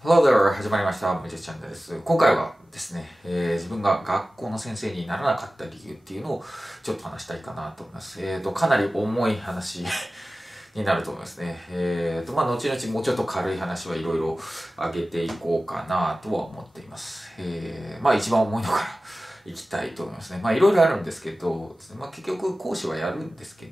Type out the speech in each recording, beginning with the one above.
Hello there! 始まりました。むじゃちゃんです。今回はですね、えー自分が学校の先生にならなかった理由っていうのをちょっと話したいかなと思います。えっ、と、かなり重い話 になると思いますね。えっ、と、まあ、後々もうちょっと軽い話はいろいろ上げていこうかなとは思っています。えーまあ、一番重いのからいきたいと思いますね。まあ、いろいろあるんですけど、まあ、結局講師はやるんですけ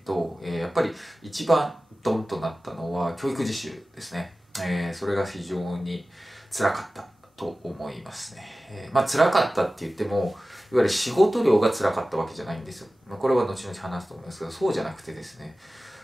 ど、えーやっぱり一番ドンとなったのは教育実習ですね。えーそれが非常に辛かったと思いますね。えーまあ辛かったって言っても、いわゆる仕事量が辛かったわけじゃないんですよ。まあ、これは後々話すと思いますけど、そうじゃなくてですね、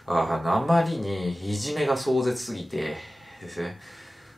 ああまりにいじめが壮絶すぎてですね、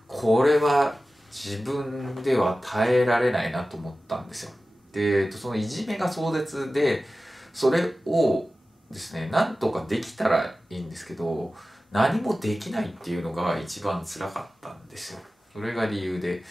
これは自分では耐えられないなと思ったんですよ。で、そのいじめが壮絶で、それをですね、なんとかできたらいいんですけど、何もできないっていうのが一番辛かったんですよ。それが理由で、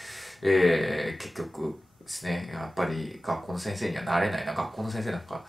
えー結局ですね、やっぱり学校の先生にはなれないな。学校の先生なんか、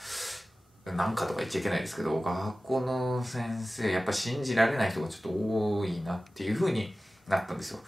なんかとか言っちゃいけないですけど、学校の先生、やっぱ信じられない人がちょっと多いなっていうふうになったんですよ。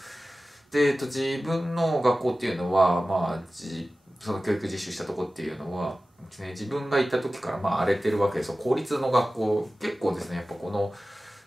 で、えっと、自分の学校っていうのは、まあ、じその教育実習したとこっていうのは、ね、自分が行った時からまあ荒れてるわけですよ。公立の学校、結構ですね、やっぱこの、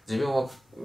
自分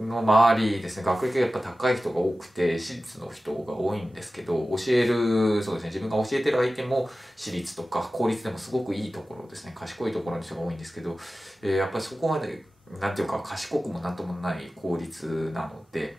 の周りですね、学歴がやっぱ高い人が多くて、私立の人が多いんですけど、教える、そうですね、自分が教えてる相手も私立とか公立でもすごくいいところですね、賢いところの人が多いんですけど、えーやっぱりそこまで、なんていうか賢くもなんともない公立なので、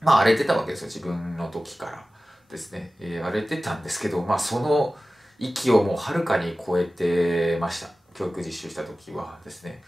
まあ荒れてたわけですよ、自分の時からですね。えー荒れてたんですけど、まあその域をもうはるかに超えてました。教育実習した時はですね。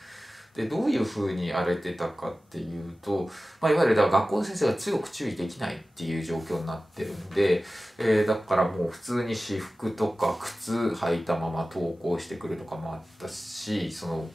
で、どういうふうに荒れてたかっていうと、まあいわゆるだから学校の先生が強く注意できないっていう状況になってるんで、えーだからもう普通に私服とか靴履いたまま登校してくるとかもあったし、その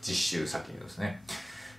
実習先にですね。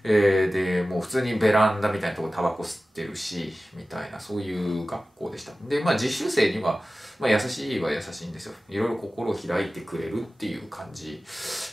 えーで、もう普通にベランダみたいなところタバコ吸ってるし、みたいな、そういう学校でした。で、まあ実習生には、まあ優しいは優しいんですよ。いろいろ心を開いてくれるっていう感じ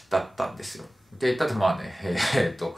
だったんですよ。で、ただまあね、えーっと、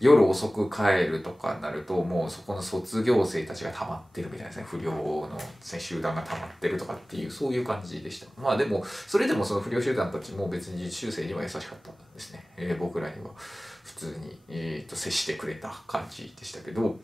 夜遅く帰るとかになると、もうそこの卒業生たちが溜まってるみたいですね、不良の集団が溜まってるとかっていう、そういう感じでした。まあでも、それでもその不良集団たちも別に実習生には優しかったんですね。えー僕らには普通に、えー、と接してくれた感じでしたけど、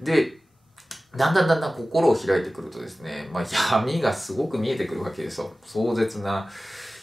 で、だんだんだんだん心を開いてくるとですね、まあ、闇がすごく見えてくるわけですよ。壮絶な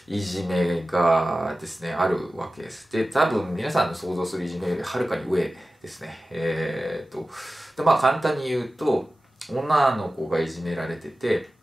いじめがですね、あるわけです。で、多分皆さんの想像するいじめよりはるかに上ですね。えー、と、でまあ簡単に言うと、女の子がいじめられてて、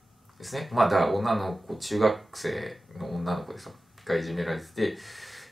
ですね。まあだから女の子、中学生の女の子です。がいじめられてて、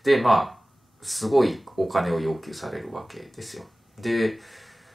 で、まあ、すごいお金を要求されるわけですよ。で、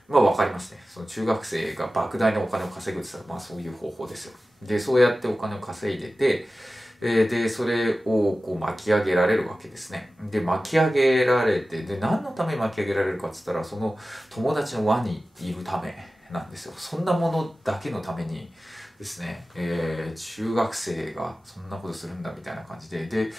まあ分かりますね。その中学生が莫大なお金を稼ぐって言ったら、まあそういう方法ですよ。で、そうやってお金を稼いでて、えで、それをこう巻き上げられるわけですね。で、巻き上げられて、で、何のために巻き上げられるかって言ったら、その友達の輪にいるためなんですよ。そんなものだけのためにですね、えー中学生がそんなことするんだみたいな感じで、で、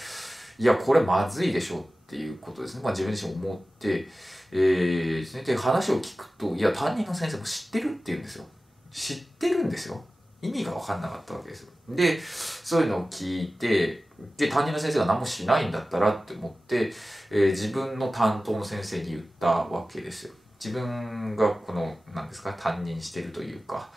いや、これまずいでしょっていうことですね。まあ自分自身思って、えー、で、話を聞くと、いや、担任の先生も知ってるって言うんですよ。知ってるんですよ。意味が分かんなかったわけですよ。で、そういうのを聞いて、で、担任の先生が何もしないんだったらって思って、えー自分の担当の先生に言ったわけですよ。自分がこの、何ですか、担任してるというか、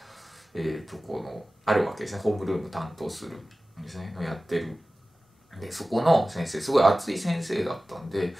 えーとこの、あるわけですね。ホームルーム担当するんですね。のやってるで、そこの先生、すごい熱い先生だったんで、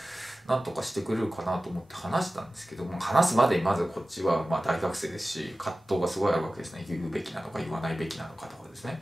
なんとかしてくれるかなと思って話したんですけども、話すまでにまずこっちは、ま大学生ですし、葛藤がすごいあるわけですね。言うべきなのか言わないべきなのかとかですね。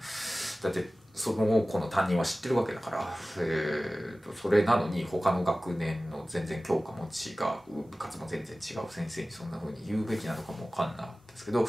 だって、その子の担任は知ってるわけだから、えーと、それなのに他の学年の全然教科も違う、部活も全然違う先生にそんな風に言うべきなのかもわかんなかったですけど、やっ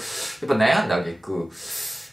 ぱ悩んだ挙句、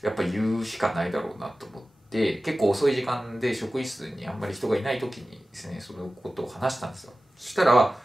やっぱ言うしかないだろうなと思って、結構遅い時間で職員室にあんまり人がいない時にですね、そのことを話したんですよ。そしたら、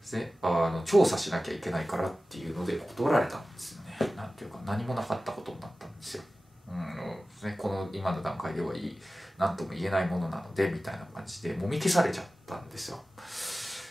ですね、あの調査しなきゃいけないからっていうので断られたんですよね。なんていうか何もなかったことになったんですよ。うんね、この今の段階ではいい何とも言えないものなのでみたいな感じでもみ消されちゃったんですよ。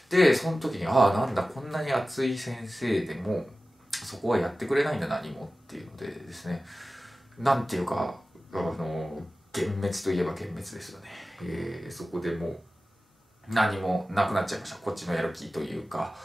でその時にああなんだこんなに熱い先生でもそこはやってくれないんだ何もっていうのでですねなんていうかあの幻滅といえば幻滅ですよね、えー、そこでもう何もなくなっちゃいました。こっちのやる気というか。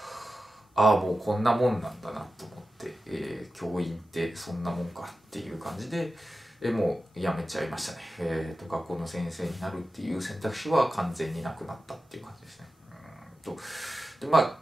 ああもうこんなもんなんだなと思って、えー、教員ってそんなもんかっていう感じで、えー、もうやめちゃいましたね、えーと、学校の先生になるっていう選択肢は完全になくなったっていう感じですね。うんと。でまあ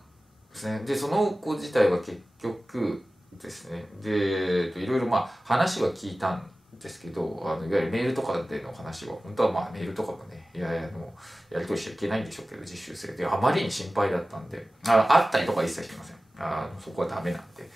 ですね。でその子自体は結局ですね。でいろいろまあ話は聞いたんですけどあのいわゆるメールとかでの話は本当はまあメールとかもねいやいやのやり取りしちゃいけないんでしょうけど実習生であまりに心配だったんであ会ったりとか一切してません。あのそこはダメなんで。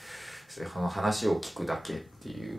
その話を聞くだけっていう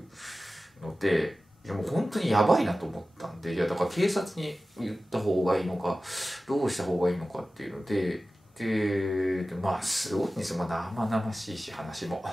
のでいやもう本当にやばいなと思ったんでいやだから警察に言った方がいいのかどうした方がいいのかっていうのででまあすごいんですよ、まあ、生々しいし話も。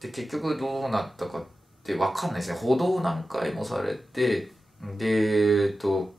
で結局どうなったかって分かんないですね。歩道何回もされてでえっと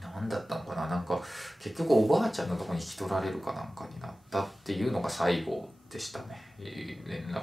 何だったのかな。なんか結局おばあちゃんのとこに引き取られるかなんかになったっていうのが最後でしたね、連絡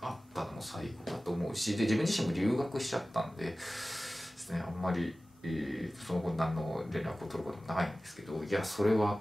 あったのも最後だと思うし。で自分自身も留学しちゃったんでですね。あんまり、えー、その後何の連絡を取ることもないんですけどいやそれは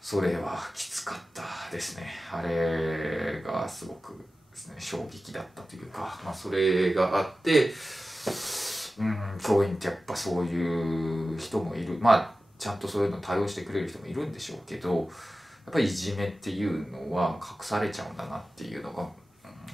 それはきつかったですね。あれがすごくですね衝撃だったというか、まあ、それがあってうん教員ってやっぱそういう人もいるまあちゃんとそういうの対応してくれる人もいるんでしょうけどやっぱりいじめっていうのは隠されちゃうんだなっていうのが、うん、や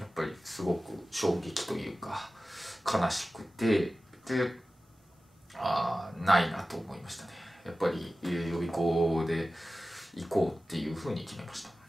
っぱりすごく衝撃というか悲しくてであないなと思いましたねやっぱり予備校で行こうっていうふうに決めました。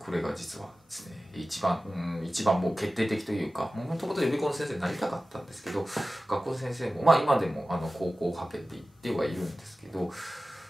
これが実はですね一番、うん、一番もう決定的というかもともと予備校の先生になりたかったんですけど学校の先生もまあ今でもあの高校派遣で行ってはいるんですけど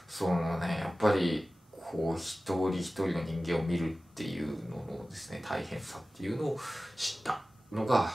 そのねやっぱりこう一人一人の人間を見るっていうののですね大変さっていうのを知ったのが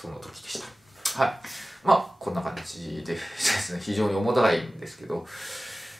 その時でした。はい。まあこんな感じでですね非常に重たいんですけど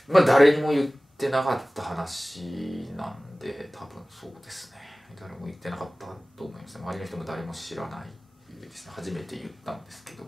まあ誰にも言ってなかった話なんでそうですね。誰も言ってなかったと思います周りの人も誰も知らないですね。初めて言ったんですけど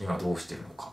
今どうしてるのか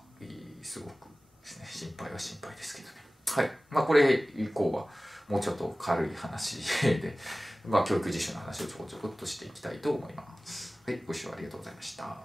すごくですね。心配は心配ですけどね。はい。まあこれ以降はもうちょっと軽い話で まあ教育実習の話をちょこちょこっとしていきたいと思います。はい。ご視聴ありがとうございました。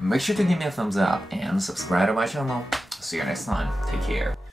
Make sure to give me a thumbs up and subscribe to my channel. See you next time. Take care.